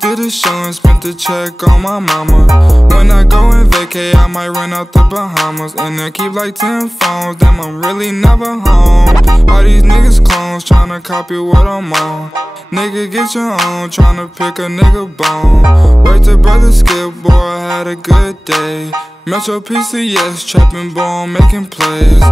did a show and spent the check on my mama. When I go and vacay, I might run out the Bahamas. And I keep like 10 phones, damn, I'm really never home. All these niggas clones tryna copy what I'm on. Nigga, get your own, tryna pick a nigga bone. Wait to brother Skip, boy, I had a good day. Metro PCS, trapping bone, making plays.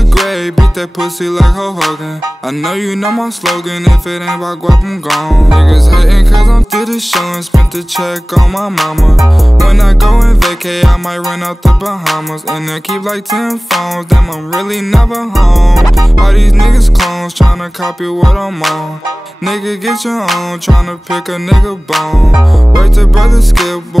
50 shades of gray, beat that pussy like Hulk Hogan. I know you know my slogan, if it ain't about guap, I'm gone. Niggas hating cause I'm through the show and spent the check on my mama. When I go and vacay, I might run out the Bahamas. And I keep like 10 phones, damn, I'm really never home. All these niggas clones tryna copy what I'm on. Nigga, get your own, tryna pick a nigga bone. Wait to brother Skip, boy,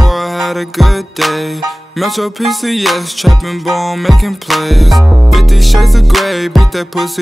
I had a good day. Metro PCS, trapping bone, making plays. 50 shades of gray, beat that pussy.